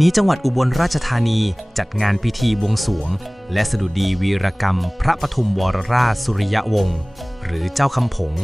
นี้จังหวัดอุบลราชธานีจัดงานพิธีบวงสวง และสดุดีวีรกรรม พระปฐุมวรราชสุริยวงศ์หรือเจ้าคำผง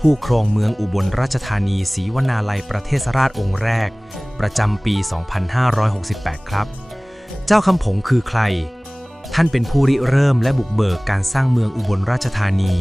ผู้ครองเมืองอุบลราชธานีศรีวนาลัยประเทศราชองค์แรก ประจำปี 2568 ครับ เจ้าคำผงคือใคร ท่านเป็นผู้ริเริ่มและบุกเบิกการสร้างเมืองอุบลราชธานี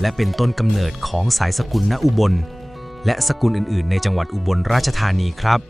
และเป็นต้นกำเนิดของสายสกุลณอุบล และสกุลอื่น ๆ ในจังหวัดอุบลราชธานีครับ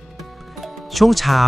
ช่วงเช้า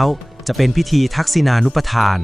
จะเป็นพิธีทักษิณานุปทาน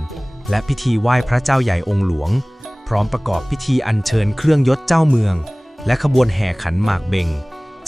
และพิธีไหว้พระเจ้าใหญ่องค์หลวง พร้อมประกอบพิธีอัญเชิญเครื่องยศเจ้าเมือง และขบวนแห่ขันหมากเบง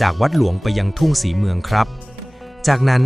จากวัดหลวงไปยังทุ่งสีเมืองครับ จากนั้น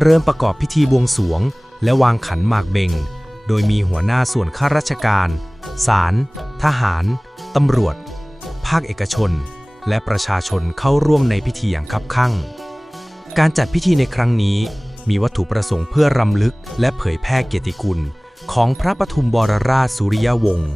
เริ่มประกอบพิธีบวงสวง และวางขันหมากเบง โดยมีหัวหน้าส่วนข้าราชการ ศาล ทหาร ตำรวจ ภาคเอกชน และประชาชนเข้าร่วมในพิธีอย่างคับคั่ง การจัดพิธีในครั้งนี้ มีวัตถุประสงค์เพื่อรำลึก และเผยแพร่เกียรติคุณของพระปฐุมบรราชสุริยวงศ์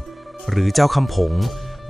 หรือเจ้าคำผง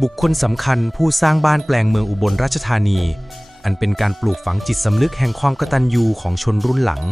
บุคคลสำคัญผู้สร้างบ้านแปลงเมืองอุบลราชธานี อันเป็นการปลูกฝังจิตสำนึกแห่งความกตัญญูของชนรุ่นหลัง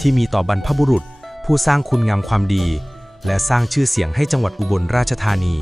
ที่มีต่อบรรพบุรุษ ผู้สร้างคุณงามความดี และสร้างชื่อเสียงให้จังหวัดอุบลราชธานี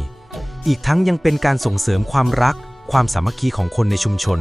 อีกทั้งยังเป็นการส่งเสริมความรัก ความสามัคคีของคนในชุมชน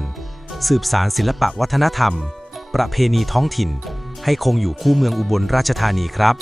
สืบสารศิลปะวัฒนธรรม ประเพณีท้องถิ่น ให้คงอยู่คู่เมืองอุบลราชธานีครับ